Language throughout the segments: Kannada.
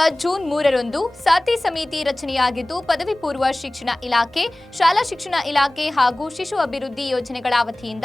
ದತ್ತಿ ಸಮಿತಿ ರಚನೆಯಾಗಿದ್ದು, ಪದವಿ ಪೂರ್ವ ಶಿಕ್ಷಣ ಇಲಾಖೆ, ಶಾಲಾ ಶಿಕ್ಷಣ ಇಲಾಖೆ ಹಾಗೂ ಶಿಶು ಅಭಿವೃದ್ಧಿ ಯೋಜನೆಗಳ ವತಿಯಿಂದ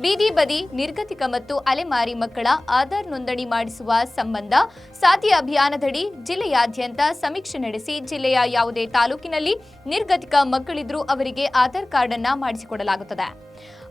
ಬೀದಿ ಬದಿ ನಿರ್ಗತಿಕ ಮತ್ತು ಅಲೆಮಾರಿ ಮಕ್ಕಳ ಆಧಾರ್ ನೋಂದಣಿ ಮಾಡಿಸುವ ಸಂಬಂಧ ಸಾತಿ ಅಭಿಯಾನದಡಿ ಜಿಲ್ಲೆಯಾದ್ಯಂತ ಸಮೀಕ್ಷೆ ನಡೆಸಿ, ಜಿಲ್ಲೆಯ ಯಾವುದೇ ತಾಲೂಕಿನಲ್ಲಿ ನಿರ್ಗತಿಕ ಮಕ್ಕಳಿದ್ರೂ ಅವರಿಗೆ ಆಧಾರ್ ಕಾರ್ಡ್ ಅನ್ನ ಮಾಡಿಸಿಕೊಡಲಾಗುತ್ತದೆ.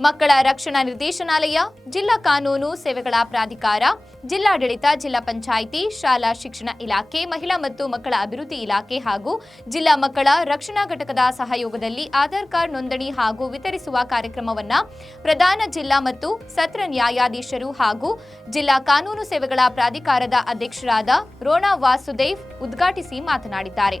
ಮಕ್ಕಳ ರಕ್ಷಣಾ ನಿರ್ದೇಶನಾಲಯ, ಜಿಲ್ಲಾ ಕಾನೂನು ಸೇವೆಗಳ ಪ್ರಾಧಿಕಾರ, ಜಿಲ್ಲಾಡಳಿತ, ಜಿಲ್ಲಾ ಪಂಚಾಯಿತಿ, ಶಾಲಾ ಶಿಕ್ಷಣ ಇಲಾಖೆ, ಮಹಿಳಾ ಮತ್ತು ಮಕ್ಕಳ ಅಭಿವೃದ್ಧಿ ಇಲಾಖೆ ಹಾಗೂ ಜಿಲ್ಲಾ ಮಕ್ಕಳ ರಕ್ಷಣಾ ಘಟಕದ ಸಹಯೋಗದಲ್ಲಿ ಆಧಾರ್ ಕಾರ್ಡ್ ನೋಂದಣಿ ಹಾಗೂ ವಿತರಿಸುವ ಕಾರ್ಯಕ್ರಮವನ್ನು ಪ್ರಧಾನ ಜಿಲ್ಲಾ ಮತ್ತು ಸತ್ರ ನ್ಯಾಯಾಧೀಶರು ಹಾಗೂ ಜಿಲ್ಲಾ ಕಾನೂನು ಸೇವೆಗಳ ಪ್ರಾಧಿಕಾರದ ಅಧ್ಯಕ್ಷರಾದ ರೋಣಾ ವಾಸುದೇವ್ ಉದ್ಘಾಟಿಸಿ ಮಾತನಾಡಿದ್ದಾರೆ.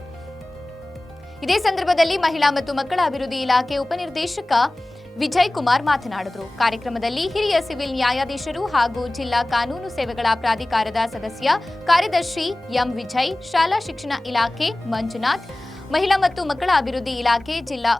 ಇದೇ ಸಂದರ್ಭದಲ್ಲಿ ಮಹಿಳಾ ಮತ್ತು ಮಕ್ಕಳ ಅಭಿವೃದ್ಧಿ ಇಲಾಖೆ ಉಪನಿರ್ದೇಶಕ ವಿಜಯ್ ಕುಮಾರ್ ಮಾತನಾಡಿದರು. ಕಾರ್ಯಕ್ರಮದಲ್ಲಿ ಹಿರಿಯ ಸಿವಿಲ್ ನ್ಯಾಯಾಧೀಶರು ಹಾಗೂ ಜಿಲ್ಲಾ ಕಾನೂನು ಸೇವೆಗಳ ಪ್ರಾಧಿಕಾರದ ಸದಸ್ಯ ಕಾರ್ಯದರ್ಶಿ ಎಂ ವಿಜಯ್, ಶಾಲಾ ಶಿಕ್ಷಣ ಇಲಾಖೆ ಮಂಜುನಾಥ್, ಮಹಿಳಾ ಮತ್ತು ಮಕ್ಕಳ ಅಭಿವೃದ್ಧಿ ಇಲಾಖೆ ಜಿಲ್ಲಾ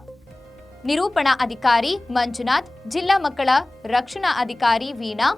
ನಿರೂಪಣಾ ಅಧಿಕಾರಿ ಮಂಜುನಾಥ್, ಜಿಲ್ಲಾ ಮಕ್ಕಳ ರಕ್ಷಣಾ ಅಧಿಕಾರಿ ವೀಣಾ,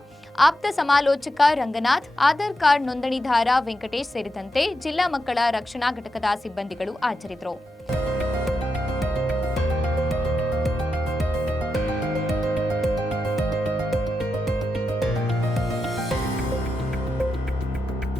ಆಪ್ತ ಸಮಾಲೋಚಕ ರಂಗನಾಥ್, ಆಧಾರ್ ಕಾರ್ಡ್ ನೋಂದಣಿದಾರ ವೆಂಕಟೇಶ್ ಸೇರಿದಂತೆ ಜಿಲ್ಲಾ ಮಕ್ಕಳ ರಕ್ಷಣಾ ಘಟಕದ ಸಿಬ್ಬಂದಿಗಳು ಹಾಜರಿದ್ದರು.